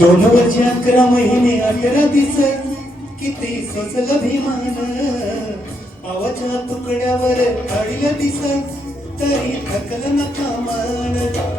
दोन वर्ष अकरा महिने अकरा दिस किती सोचल भीमान पावाच्या तुकड्यावर काढील दिस तरी थकल नका मान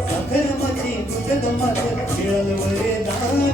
साखर माझी दुध माझं मिळाल वरे दान.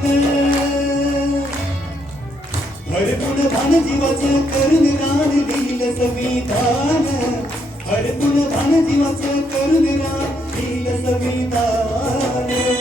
हरगुण भान जीवाचं करून रान लिहिलं संविधान. हरगुण भान जीवाचं करून रान लिहिलं संविधान.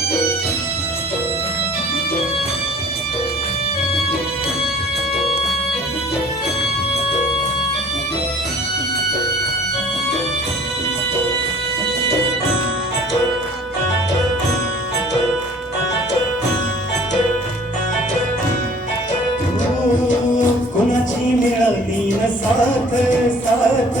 साथ साथ.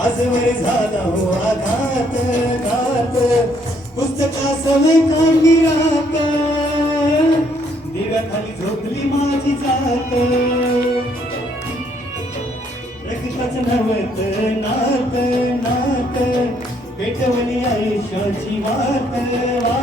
आजवर झाला हो आघात घात. पुस्तका सवय काढली रात दिव्याखाली झोपली माझी जात. रक्ताच नवत नात नात. पेटवली आयुष्याची वात वाट.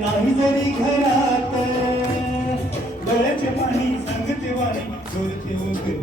नाही जरी घरात. गळ्याचे पाणी सांगते वाणी चोरते उगती.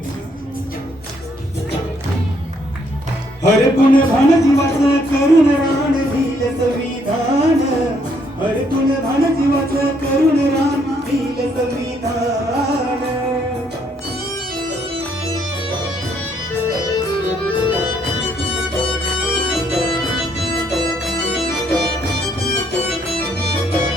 हरकुण भान जीवाचं करुण रान दिल संविधान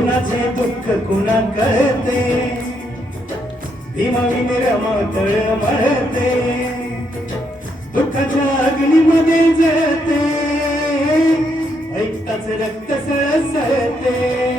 कुणाचे दुःख कुणा कळते भीमविन रमतळ मळते. दुःखाच्या अग्नीमध्ये जळते. ऐकताच रक्त सळसळते.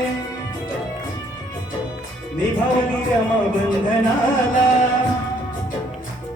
निभावली रमा बंधनाला.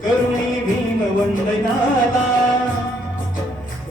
करुणी भीम वंदनाला.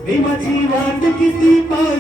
भीमाची वाट किती पा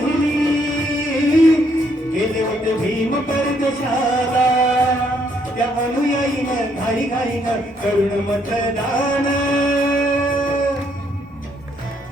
भीम परदेशाला त्या अनुयायीनं घाई घाईनं करुण मतदान.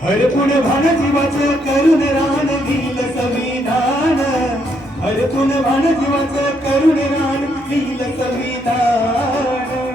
हरपुण भान जीवाचं करुण रान दिल संविधान. हरपुण भान जीवाचं करुण रान दिल संविधान.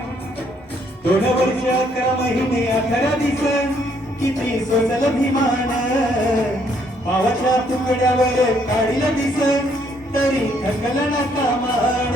दोन वर्ष अकरा महिने अकरा दिस किती सोजल भीमान पावाच्या तुकड्यावर तरी थकल नका मान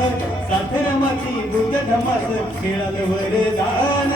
साखर माती दूध धमास खेळाल वरदान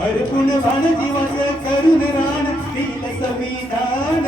हरपुण भान जीवाचं करुण रान दिल संविधान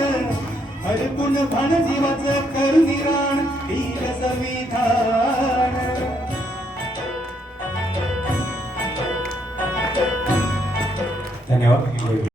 हरपुण भान जीवाचं